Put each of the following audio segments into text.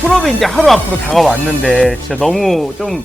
풀업이 이제 하루 앞으로 다가왔는데 진짜 너무 좀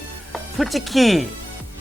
솔직히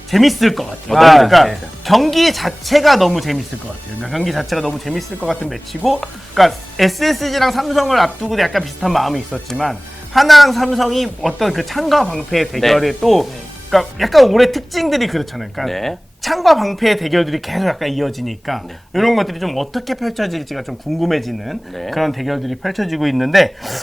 재밌을 것 같아요. 아, 그러니까 네. 경기 자체가 너무 재밌을 것 같아요. 그러니까 경기 자체가 너무 재밌을 것 같은 매치고, 그러니까 SSG랑 삼성을 앞두고 약간 비슷한 마음이 있었지만 하나랑 삼성이 어떤 그 창과 방패의 대결에 또, 그러니까 약간 올해 특징들이 그렇잖아요. 그러니까 네. 창과 방패의 대결들이 계속 약간 이어지니까 네. 이런 것들이 좀 어떻게 펼쳐질지가 좀 궁금해지는 네. 그런 대결들이 펼쳐지고 있는데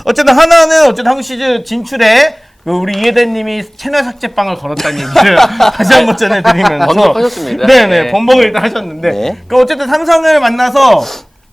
어쨌든 하나는 어쨌든 한국 시즌 진출에 그 우리 이해대님이 채널 삭제빵을 걸었다는 얘기를 다시 한 번 전해드리면서 번복하셨습니다. 네네 네. 번복을 일단 하셨는데 네. 그 어쨌든 삼성을 만나서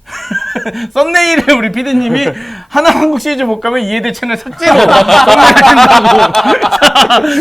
썸네일에 우리 피디님이 하나 한국 시리즈 못 가면 이해대 채널 삭제로 썸네일 하신다고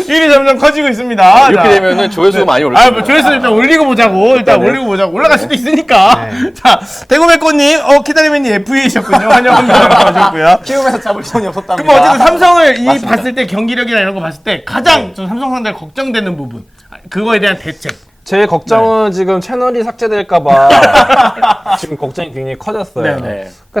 일이 점점 커지고 있습니다. 이렇게 자. 되면은 조회수가 많이 올라. 아, 뭐 조회수 일단 올리고 보자고. 일단 올리고 보자고. 올라갈 수도 있으니까. 자, 대구백꽃님, 어, 키다리맨님 FA셨군요. 환영합니다. 하셨고요. 키움에서 잡을 손이 없었답니다. 그럼 어쨌든 삼성을 이 맞습니다. 봤을 때 경기력이나 이런 거 봤을 때 가장 좀 삼성 상대를 걱정되는 부분. 아, 그거에 대한 대책. 제 걱정은 지금 채널이 삭제될까봐 지금 걱정이 굉장히 커졌어요. 네, 네. 그러니까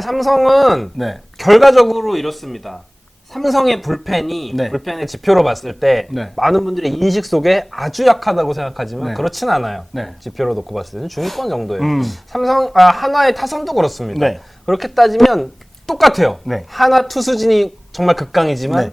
삼성은 네. 결과적으로 이렇습니다. 삼성의 불펜이 네. 불펜의 지표로 봤을 때 네. 많은 분들의 인식 속에 아주 약하다고 생각하지만 네. 그렇진 않아요. 네. 지표로 놓고 봤을 때는 중위권 정도예요. 음. 삼성 아, 하나의 타선도 그렇습니다. 네. 그렇게 따지면 똑같아요. 네. 하나 투수진이 정말 극강이지만 네.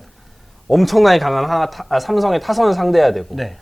엄청나게 강한 하나 타- 아, 삼성의 타선을 상대해야 되고 네.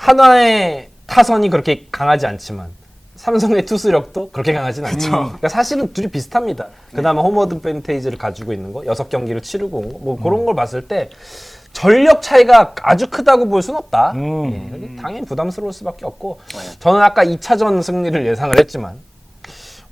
하나의 타선이 그렇게 강하지 않지만 삼성의 투수력도 그렇게 강하진 않죠. 그러니까 사실은 둘이 비슷합니다. 그나마 홈 어드밴테이지를 가지고 있는 거, 여섯 경기를 치르고 온 거, 뭐 그런 걸 봤을 때 전력 차이가 아주 크다고 볼순 없다. 음. 예, 당연히 부담스러울 수밖에 없고 저는 아까 2차전 승리를 예상을 했지만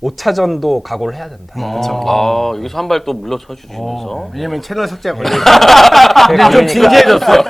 5차전도 각오를 해야 된다. 아 여기서 한 발 또 물러쳐 주시면서. 어, 왜냐면 채널 삭제가 걸려. 그러니까 좀 진지해졌어.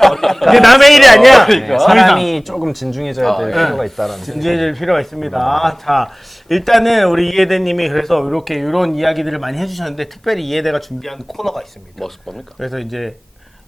이게 남의 일이 아니야. 그러니까. 사람이 조금 진중해져야 될 아, 필요가 있다라는 진지해질 필요가 있습니다. 자, 일단은 우리 이해대님이 그래서 이렇게 이런 이야기들을 많이 해주셨는데 특별히 이해대가 준비한 코너가 있습니다. 뭐 뭡니까? 그래서 이제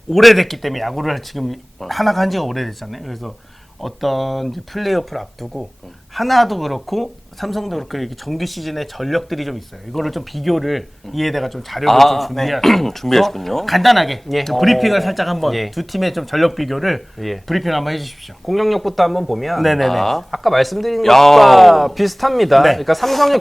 오래됐기 때문에 야구를 지금 하나가 한 지가 오래됐잖아요. 그래서 어떤 이제 플레이오프를 앞두고 하나도 그렇고 삼성도 그렇고 이렇게 정규 시즌에 전력들이 좀 있어요. 이거를 좀 비교를 이해대가 좀 자료를 아, 좀 준비해 준비했군요. 간단하게 예. 좀 브리핑을 살짝 한번 예. 두 팀의 좀 전력 비교를 예. 브리핑 한번 해주십시오. 공격력부터 한번 보면 네네네. 아, 아까 말씀드린 야. 것과 비슷합니다. 네. 그러니까 삼성의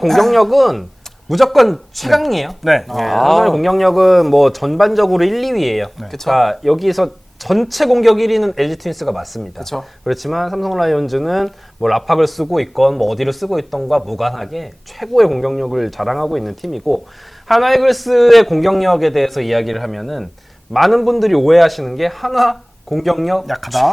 공격력은 무조건 최강이에요. 네. 네, 삼성의 공격력은 뭐 전반적으로 1, 2위예요. 그러니까 여기서 전체 공격 1위는 LG 트윈스가 맞습니다. 그쵸. 그렇지만 삼성 라이온즈는 뭐 라팍을 쓰고 있건 뭐 어디를 쓰고 있던과 무관하게 최고의 공격력을 자랑하고 있는 팀이고 하나 이글스의 공격력에 대해서 이야기를 하면은 많은 분들이 오해하시는 게 하나 공격력 약하다?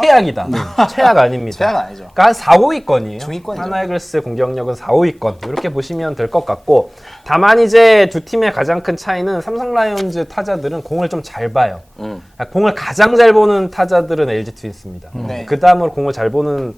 최악이다. 최악 아닙니다. 최악 아니죠. 그러니까 한 4, 5위권이에요. 중위권이죠. 하나이글스의 공격력은 4, 5위권 이렇게 보시면 될 것 같고 다만 이제 두 팀의 가장 큰 차이는 삼성 라이온즈 타자들은 공을 좀 잘 봐요. 음. 그러니까 공을 가장 잘 보는 타자들은 LG 트윈스입니다. 네. 그 다음으로 공을 잘 보는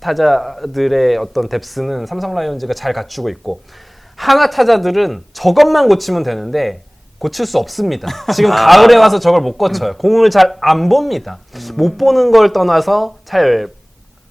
타자들의 어떤 뎁스는 삼성 라이온즈가 잘 갖추고 있고 하나 타자들은 저것만 고치면 되는데 고칠 수 없습니다. 지금 가을에 와서 저걸 못 고쳐요. 공을 잘 안 봅니다. 못 보는 걸 떠나서 잘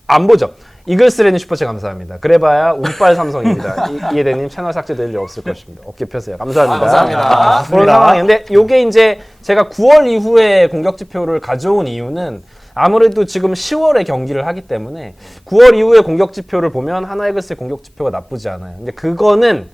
안 보죠. 이글스 레니 슈퍼챗 감사합니다. 그래봐야 운빨 삼성입니다. 이- 이해대님 채널 삭제될 일 없을 것입니다. 어깨 펴세요. 감사합니다. 감사합니다. 그런 상황인데 요게 이제 제가 9월 이후에 공격 지표를 가져온 이유는 아무래도 지금 10월에 경기를 하기 때문에 9월 이후에 공격 지표를 보면 하나이글스의 공격 지표가 나쁘지 않아요. 근데 그거는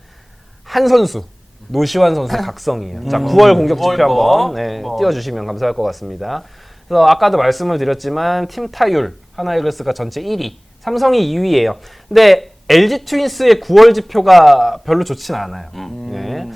한 선수 노시환 선수의 각성이에요. 자, 9월 공격 지표 뭐, 뭐, 한번 네, 뭐. 띄워주시면 감사할 것 같습니다. 그래서 아까도 말씀을 드렸지만 팀 타율 하나이글스가 전체 1위, 삼성이 2위예요. 근데 LG 트윈스의 9월 지표가 별로 좋진 않아요. 네.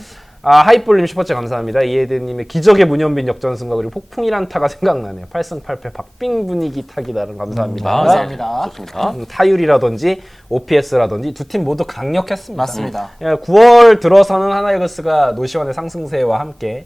아, 하이볼님 슈퍼챗 감사합니다. 이해대님의 기적의 문현빈 역전승과 그리고 폭풍이란 타가 생각나네요. 8승 8패 박빙 분위기 타기다는 감사합니다. 아, 감사합니다. 좋습니다. 음, 타율이라든지 OPS라든지 두 팀 모두 강력했습니다. 맞습니다. 예, 9월 들어서는 하나이글스가 노시원의 상승세와 함께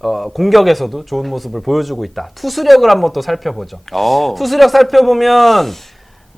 어, 공격에서도 좋은 모습을 보여주고 있다. 투수력을 한번 또 살펴보죠. 어. 투수력 살펴보면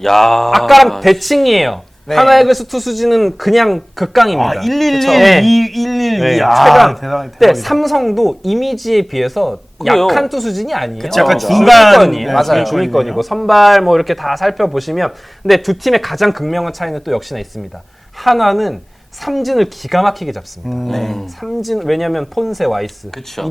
야. 아까랑 대칭이에요. 네. 하나이글스 투수진은 그냥 극강입니다. 아, 111, 네. 2, 112. 네, 아, 최강. 대단, 근데 대박이다. 삼성도 이미지에 비해서 그래요. 약한 투수진이 아니에요. 그쵸, 약간 어, 중간, 중위권이에요. 네, 맞아요. 중위권이고 선발 뭐 이렇게 다 살펴보시면 근데 두 팀의 가장 극명한 차이는 또 역시나 있습니다. 하나는 삼진을 기가 막히게 잡습니다. 음. 네. 삼진 왜냐면 폰세 와이스 그쵸.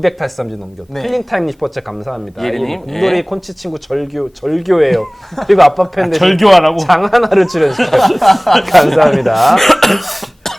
283진 넘겼. 네. 필링 타임 리포츠 감사합니다. 예린님, 이 곰돌이 예. 콘치 친구 절교 절교예요. 그리고 아빠 팬 대신 절교하라고. 장 하나를 출연시켜요. 감사합니다.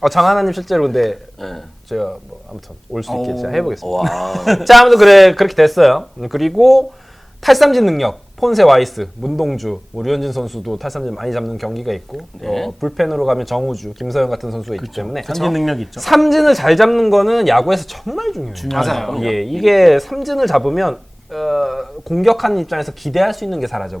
어, 장 하나님 실제로 근데 예. 제가 뭐 아무튼 올 수 있게 제가 오. 해보겠습니다. 와. 자, 아무튼 그래 그렇게 됐어요. 음, 그리고 탈삼진 능력 폰세 와이스, 문동주, 뭐 류현진 선수도 탈삼진 많이 잡는 경기가 있고 네. 어, 불펜으로 가면 정우주, 김서영 같은 선수가 있기 때문에 삼진 능력 있죠. 삼진을 잘 잡는 거는 야구에서 정말 중요해요. 맞아요. 예, 이게 삼진을 잡으면 어, 공격하는 입장에서 기대할 수 있는 게 사라져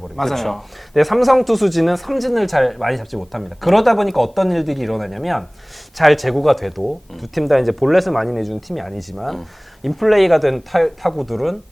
버립니다. 맞아요. 근데 삼성 투수진은 삼진을 잘 많이 잡지 못합니다. 그러다 보니까 어떤 일들이 일어나냐면 잘 제구가 돼도 두 팀 다 이제 볼넷을 많이 내주는 팀이 아니지만 인플레이가 된 타, 타구들은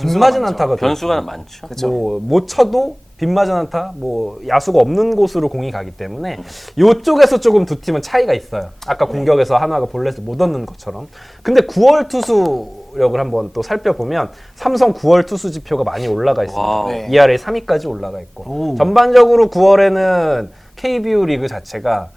빗맞은 안타가 돼요. 변수가 많죠. 뭐못 쳐도 빗맞은 안타, 뭐 야수가 없는 곳으로 공이 가기 때문에 이쪽에서 조금 두 팀은 차이가 있어요. 아까 공격에서 하나가 볼넷을 못 얻는 것처럼. 근데 9월 투수력을 한번 또 살펴보면 삼성 9월 투수 지표가 많이 올라가 있습니다. 와우. 네. ERA 3위까지 올라가 있고 오. 전반적으로 9월에는 KBO 리그 자체가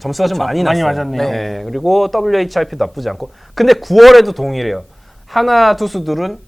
점수가 좀 많이 많이 났어요. 맞았네요. 네, 그리고 WHIP도 나쁘지 않고. 근데 9월에도 동일해요. 하나 투수들은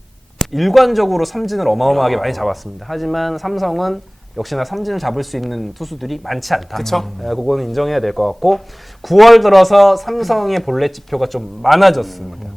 일관적으로 삼진을 어마어마하게 많이 잡았습니다. 하지만 삼성은 역시나 삼진을 잡을 수 있는 투수들이 많지 않다. 그쵸. 네, 그거는 인정해야 될 것 같고 9월 들어서 삼성의 볼넷 지표가 좀 많아졌습니다.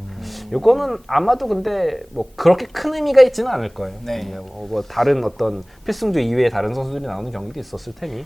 이거는 아마도 근데 뭐 그렇게 큰 의미가 있지는 않을 거예요. 네. 뭐, 뭐 다른 어떤 필승조 이외에 다른 선수들이 나오는 경기도 있었을 테니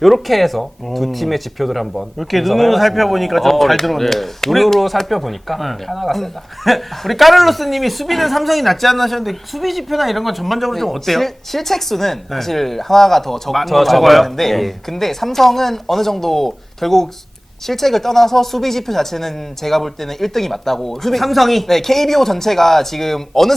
이렇게 해서 두 팀의 지표들 한번 이렇게 분석을 눈으로 해봤습니다. 살펴보니까 좀 어, 잘 들어오네. 네. 눈으로 살펴보니까 네. 하나가 세다. 우리 까를로스님이 수비는 삼성이 낫지 않나 하셨는데 수비 지표나 이런 건 전반적으로 좀 어때요? 실, 실책수는 사실 하나가 더 적은 마- 걸로 더 적어요? 있는데 예. 근데 삼성은 어느 정도 결국 실책을 떠나서 수비 지표 자체는 제가 볼 때는 1등이 맞다고 수비 삼성이? 네 KBO 전체가 지금 어느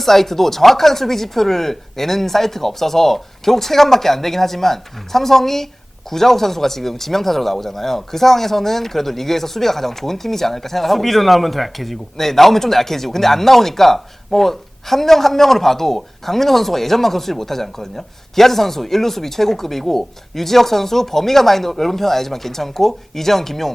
사이트도 정확한 수비 지표를 내는 사이트가 없어서 결국 체감밖에 안 되긴 하지만 음. 삼성이 구자욱 선수가 지금 지명타자로 나오잖아요. 그 상황에서는 그래도 리그에서 수비가 가장 좋은 팀이지 않을까 생각하고. 수비로 나오면 더 약해지고. 네, 나오면 좀 더 약해지고. 근데 안 나오니까 뭐 한 명 한 명으로 봐도 강민호 선수가 예전만큼 수비를 못하지 않거든요. 디아즈 선수 1루 수비 최고급이고 유지혁 선수 범위가 많이 넓은 편은 아니지만 괜찮고 이재원, 김용호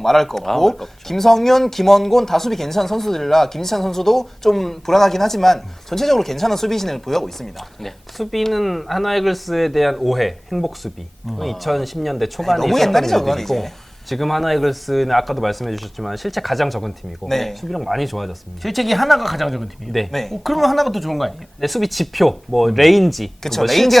말할 거 없고 아, 말거 없죠. 김성윤, 김원곤 다 수비 괜찮은 선수들이라 김지찬 선수도 좀 불안하긴 하지만 전체적으로 괜찮은 수비진을 보유하고 있습니다. 네. 수비는 하나이글스에 대한 오해, 행복 수비. 그건 2010년대 초반에 너무 옛날이죠, 그건 이제. 지금 하나이글스는 아까도 말씀해 주셨지만 실제 가장 적은 팀이고 네. 수비력 많이 좋아졌습니다. 실책이 하나가 가장 적은 팀이에요. 네. 네. 어, 그러면 하나가 더 좋은 거 아니에요? 네, 수비 지표, 뭐 레인지, 그쵸, 뭐 레인지가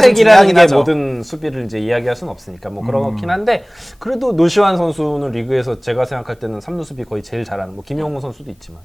좀 실책이라는 중요하긴 게 하죠. 모든 수비를 이제 이야기할 수는 없으니까 뭐 그렇긴 한데 그래도 노시환 선수는 리그에서 제가 생각할 때는 삼루 수비 거의 제일 잘하는 뭐 김용호 선수도 있지만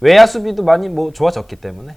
외야 수비도 많이 뭐 좋아졌기 때문에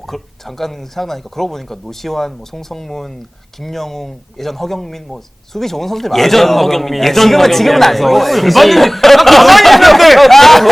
어, 그, 잠깐 생각나니까 그러고 보니까 노시환, 뭐 송성문, 김영웅, 예전 허경민 뭐 수비 좋은 선수들 많아요. 예전 허경민. 예, 예전 지금은 허경민. 지금은 아니고 열받는 아, 가만히 있는데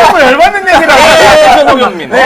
너무 열받는 하네. 예전 허경민. 어,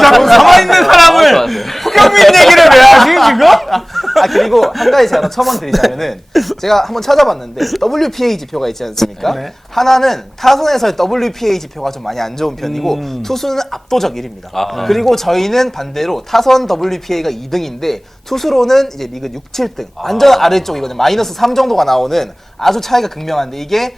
자꾸 가만히 있는 사람을 맞아요. 후경민 얘기를 왜 하지 지금? 아 그리고 한 가지 제가 더 첨언 드리자면은 제가 한번 찾아봤는데 WPA 지표가 있지 않습니까? 네. 하나는 타선에서의 WPA 지표가 좀 많이 안 좋은 편이고 투수는 압도적 1위입니다. 아. 그리고 저희는 반대로 타선 WPA가 2등인데 투수로는 이제 리그 6, 7등 완전 아 래쪽 이거든요. 마이너스 3 정도가 나오는 아주 차이가 극명한데 이게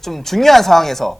좀 중요한 상황에서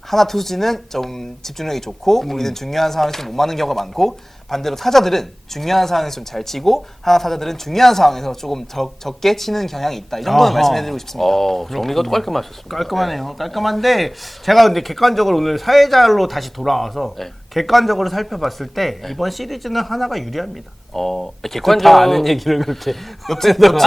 하나 투수진은 좀 집중력이 좋고 우리는 중요한 상황에서 못 맞는 경우가 많고 반대로 타자들은 중요한 상황에서 좀 잘 치고 하나 타자들은 중요한 상황에서 조금 적, 적게 치는 경향이 있다. 이 정도는 아하. 말씀해드리고 싶습니다. 어, 정리가 또 깔끔하셨습니다. 깔끔하네요. 깔끔한데 제가 근데 객관적으로 오늘 사회자로 다시 돌아와서 네. 객관적으로 살펴봤을 때 이번 시리즈는 하나가 유리합니다. 어, 다 객관적 아는 얘기를 그렇게 옆집, 옆집에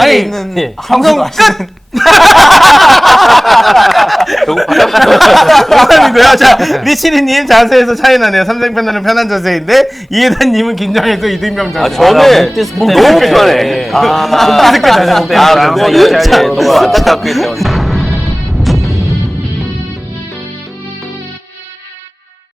아니, 있는 예. 방송 끝! 결국 감사합니다. 자, 리치리님 자세에서 차이 나네요. 삼성 팬들은 편한 자세인데 이해단님은 긴장해서 이등병 자세. 아, 저는 목디스크 너무 때문에. 편해. 아, 목디스크 자세, 아. 그거는 너무 안타깝기 때문에.